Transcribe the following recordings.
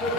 Quick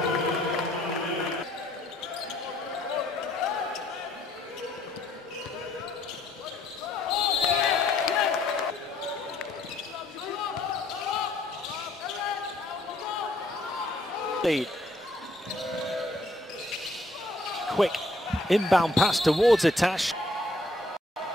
inbound pass towards Atar.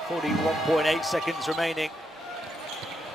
41.8 seconds remaining.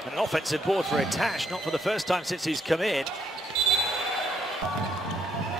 And an offensive board for Atar, not for the first time since he's come in.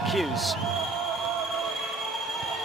Hughes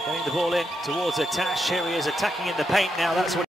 getting the ball in towards Atar. Here he is attacking in the paint now. That's what.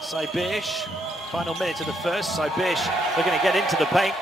Saibish, final minute of the first. Saibish, they're going to get into the paint.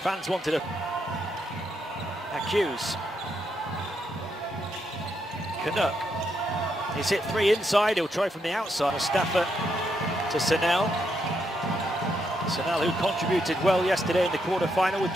Fans wanted to accuse. Canuck. He's hit three inside. He'll try from the outside. Stafford to Sanel. Sanel, who contributed well yesterday in the quarter-final with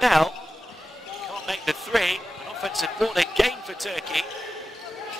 Now, can't make the three. An offensive ball again for Turkey.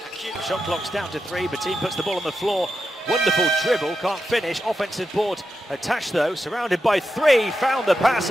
Acute shot clock's down to three. Batim puts the ball on the floor. Wonderful dribble, can't finish. Offensive board attached though, surrounded by three. Found the pass.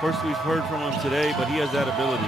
First we've heard from him today, but he has that ability.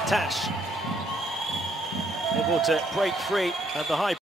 Atar able to break free at the high.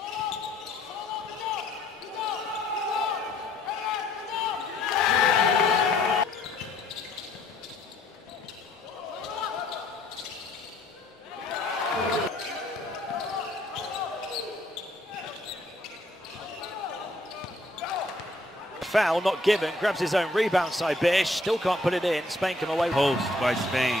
Foul not given, grabs his own rebound, Saibish, still can't put it in, Spain come away. Post by Spain.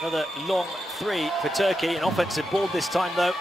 Another long three for Turkey, an offensive board this time though.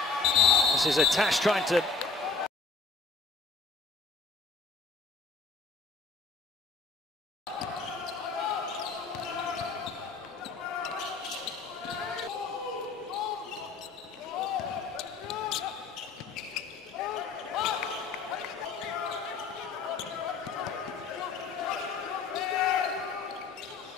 This is Atar trying to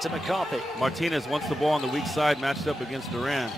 to McCarthy. Martinez wants the ball on the weak side, matched up against Duran.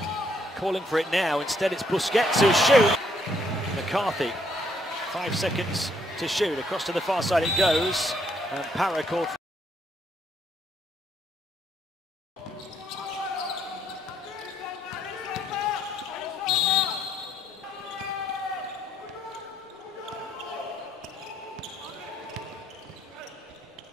Calling for it now. Instead, it's Busquets who shoot. McCarthy, five seconds to shoot. Across to the far side it goes. And Paracord.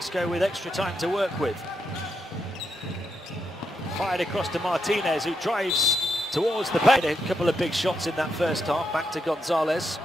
Carrasco with extra time to work with. Fired across to Martinez, who drives towards the paint. A couple of big shots in that first half. Back to Gonzalez.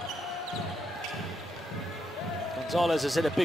Gonzalez has hit a big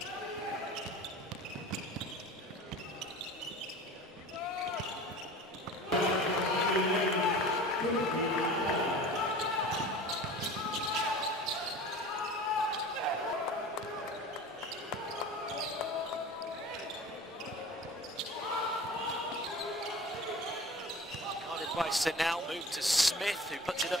by Senel, moved to Smith, who puts it up.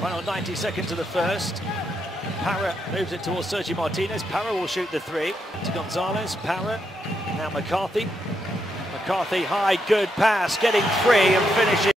Final 90 seconds of the first. Parra moves it towards Sergio Martinez. Parra will shoot the three. To Gonzalez, Parra, now McCarthy. McCarthy, high, good pass, getting free and finishing.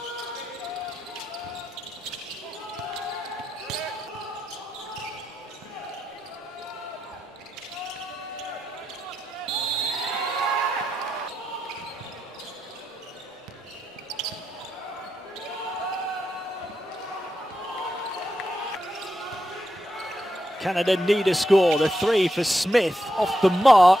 Canada need a score. The three for Smith off the mark.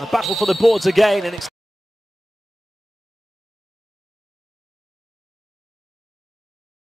A battle for the boards again, and it's